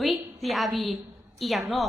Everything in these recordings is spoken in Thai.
เฮ้ย GRB อีกอย่างเนอะ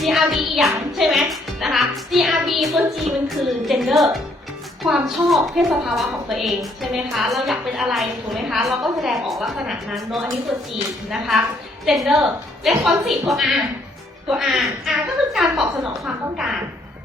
GRB อีกอย่างใช่ไหมนะคะ GRB ตัว G มันคือ gender ความชอบเพศสภาวะของตัวเองใช่ไหมคะ เราอยากเป็นอะไรถูกไหมคะ เราก็แสดงออกลักษณะนั้นเนอะอันนี้ตัว G นะคะ gender responsive ตัว R ตัว R R ก็คือการตอบสนองความต้องการ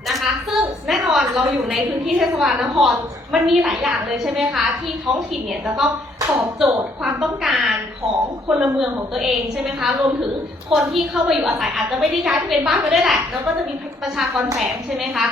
นะคะ ซึ่งแน่นอนเราอยู่ในพื้นที่เทศบาลนคร มันมีหลายอย่างเลยใช่ไหมคะ ที่ท้องถิ่นเนี่ยจะต้องตอบโจทย์ความต้องการของคนละเมืองของตัวเองใช่ไหมคะ รวมถึงคนที่เข้ามาอยู่อาศัยอาจจะไม่ได้ย้ายที่เป็นบ้านไปได้แหละ แล้วก็จะมีประชากรแฝงใช่ไหมคะ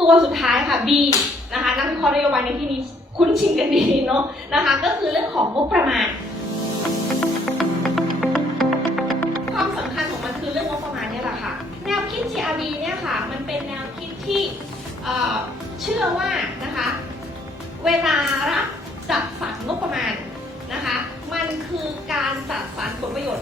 ตัวสุดท้ายค่ะ B นะคะนักวิเคราะห์นโยบายในที่นี้คุ้นชินกันดีเนาะนะคะ ก็คือเรื่องของงบประมาณ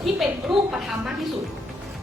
ที่เป็นรูปธรรมมากที่สุด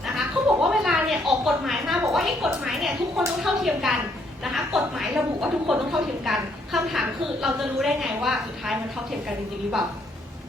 นะคะเขาบอกว่าเวลาเนี่ยออกกฎหมายมาบอกว่าไอ้กฎหมายเนี่ยทุกคนต้องเท่าเทียมกันนะคะกฎหมายระบุว่าทุกคนต้องเท่าเทียมกันคำถามคือเราจะรู้ได้ไงว่าสุดท้ายมันเท่าเทียมกันจริงๆหรือเปล่า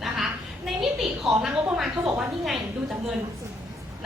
นะคะในมิติของนักงบประมาณเขาบอกว่านี่ไงดูจากเงิน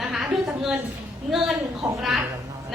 นะคะดูจากเงินเงินของรัฐ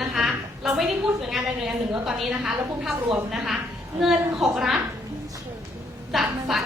นะคะ เราไม่ได้พูดหน่วยงานใดหน่วยงานหนึ่งแล้วตอนนี้นะคะ เราพูดภาพรวมนะคะ เงินของรัฐ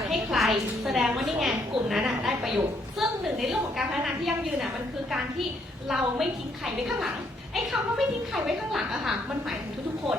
ให้ใคร แสดงว่านี่ไงกลุ่มนั้นน่ะได้ประโยชน์ซึ่งหนึ่งในเรื่องของการพัฒนาที่ยั่งยืนน่ะมันคือการที่เราไม่ทิ้งใครไว้ข้างหลังไอ้คำว่าไม่ทิ้งใครไว้ข้างหลังอะค่ะมันหมายถึงทุกๆคน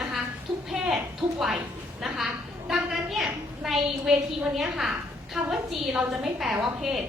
นะคะ ทุกเพศทุกวัยนะคะ ดังนั้นเนี่ยในเวทีวันนี้ค่ะคำว่า G เราจะไม่แปลว่าเพศ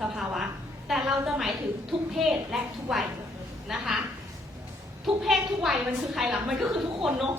สภาวะ แต่เราจะหมายถึงทุกเพศและทุกวัยนะคะ ทุกเพศทุกวัยมันคือใครล่ะมันก็คือทุกคนเนาะ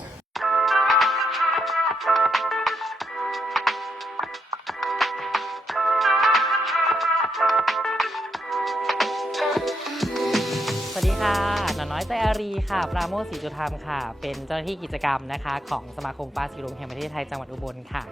หนอน้อยใจอารีค่ะ ปราโมทศรีจุธรรมค่ะ เป็นเจ้าหน้าที่กิจกรรมนะคะ ของสมาคมปลาสีรุ้งแห่งประเทศไทยจังหวัดอุบลค่ะ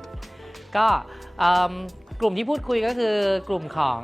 ก็กลุ่มที่พูดคุยก็คือกลุ่มของ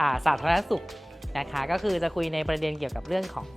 อาสาธารณสุข นะคะก็คือจะคุยในประเด็นเกี่ยวกับเรื่องของ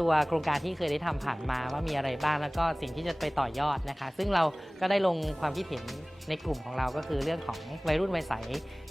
ตัวโครงการที่เคยได้ทำผ่านมาว่ามีอะไรบ้างแล้วก็สิ่งที่จะไปต่อยอดนะคะ ซึ่งเราก็ได้ลงความคิดเห็นในกลุ่มของเราก็คือเรื่องของวัยรุ่นวัยใส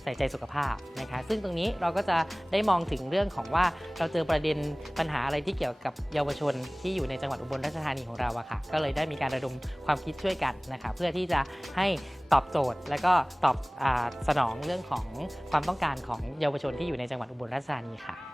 ใส่ใจสุขภาพนะคะ ซึ่งตรงนี้เราก็จะได้มองถึงเรื่องของว่าเราเจอประเด็นปัญหาอะไรที่เกี่ยวกับเยาวชนที่อยู่ในจังหวัดอุบลราชธานีของเราอะค่ะ ก็เลยได้มีการระดมความคิดช่วยกันนะคะ เพื่อที่จะให้ตอบโจทย์ และก็ตอบอสนองเรื่องของความต้องการของเยาวชนที่อยู่ในจังหวัดอุบลราชธานีค่ะ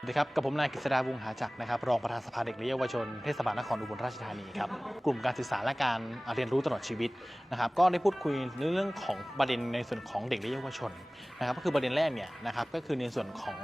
สวัสดีครับกับผมนายกฤษดาวงหาจักรนะครับรองประธานสภาเด็กและเยาวชนเทศบาลนครอุบลราชธานีครับกลุ่มการศึกษาและการเรียนรู้ตลอดชีวิตนะครับก็ได้พูดคุยในเรื่องของประเด็นในส่วนของเด็กและเยาวชนนะครับก็คือประเด็นแรกเนี่ยนะครับก็คือในส่วนของ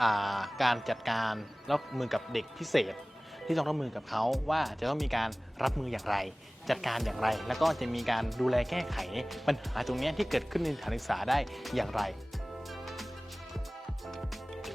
อาการจัดการรับมือกับเด็กพิเศษ ที่ต้องรับมือกับเขาว่าจะต้องมีการรับมืออย่างไร จัดการอย่างไร แล้วก็จะมีการดูแลแก้ไขปัญหาตรงนี้ที่เกิดขึ้นในสถานศึกษาได้อย่างไร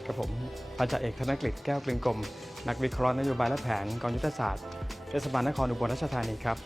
กับผมพันจ่าเอกธนกฤษแก้วกลึงกลม นักวิเคราะห์นโยบายและแผนกองยุทธศาสตร์เทศบาลนครอุบลราชธานีครับ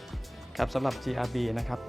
ครับสำหรับ GRB นะครับ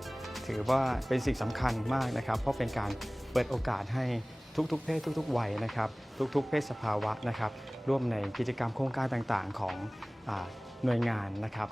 ถือว่าเป็นสิ่งสำคัญมากนะครับ เพราะเป็นการเปิดโอกาสให้ทุกๆ เพศทุก ๆ วัยนะครับ ทุก ๆ เพศสภาวะนะครับ ร่วมในกิจกรรมโครงการต่างๆ ของอหน่วยงานนะครับ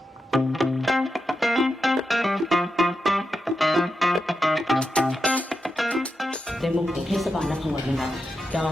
ในมุมของเทศบาลนครนะคะก็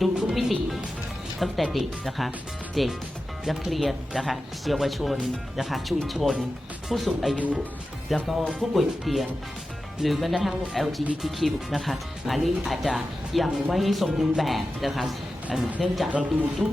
ดูทุกมิติตั้งแต่เด็กนะคะ เด็กนักเรียนนะคะเยาวชนนะคะชุมชน ผู้สูงอายุ แล้วก็ผู้ป่วยติดเตียง หรือแม้กระทั่ง LGBTQ นะคะอันนี้อาจจะยังไม่สมบูรณ์แบบนะคะเนื่องจากเราดูทุก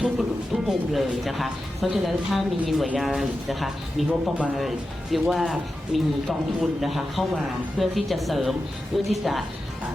ทุกทุกมุมเลยนะคะ เพราะฉะนั้นถ้ามีหน่วยงานนะคะ มีงบประมาณหรือว่ามีกองทุนนะคะเข้ามาเพื่อที่จะเสริมเพื่อที่จะ อ่า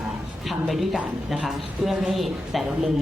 ทำไปด้วยกันนะคะ เพื่อให้แต่ละมุม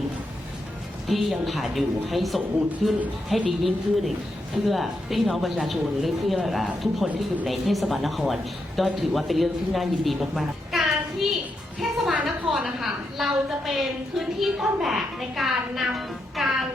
ที่ยังขาดอยู่ให้สมบูรณ์ขึ้นให้ดียิ่งขึ้น เพื่อพี่น้องประชาชนหรือเพื่ออทุกคนที่อยู่ในเทศบาลนคร ก็ถือว่าเป็นเรื่องที่น่ายินดีมากๆ การที่เทศบาลนครนะคะเราจะเป็นพื้นที่ต้นแบบในการนำการ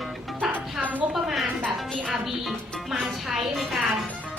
จัดทำงบประมาณแบบ GRB มาใช้ในการ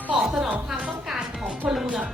ตอบสนองความต้องการของพลเมือง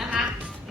นะคะ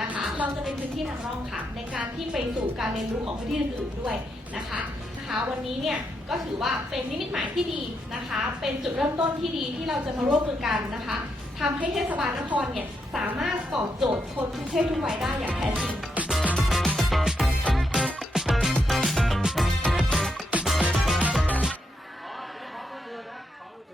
นะคะ เราจะเป็นพื้นที่นำร่องค่ะ ในการที่ไปสู่การเรียนรู้ของพื้นที่อื่นๆด้วยนะคะนะคะ วันนี้เนี่ยก็ถือว่าเป็นนิมิตหมายที่ดีนะคะ เป็นจุดเริ่มต้นที่ดีที่เราจะมาร่วมมือกันนะคะททำให้เทศบาลนครเนี่ยสามารถตอบโจทย์คนทุกเพศทุกวัยได้อย่างแท้จริง